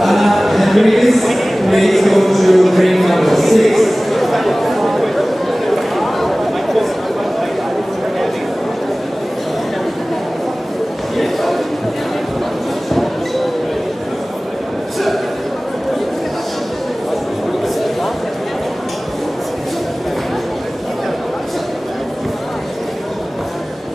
Anna Henriquez, please go to ring number six.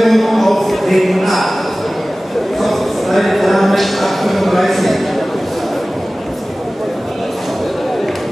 Auf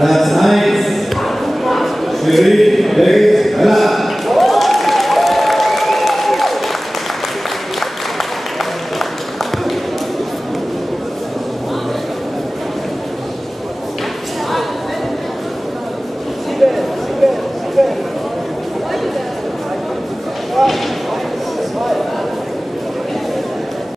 1. Schwerin David Heller.